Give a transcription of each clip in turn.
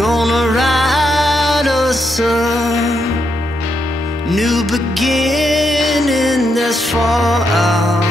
Gonna write us a new beginning that's far out.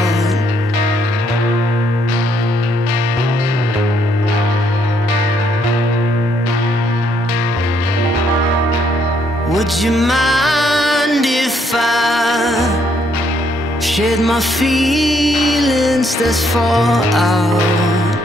Would you mind if I shared my feelings that's far out?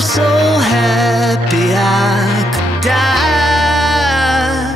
So happy I could die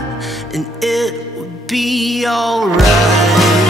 and it would be alright.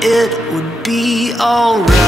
It would be alright.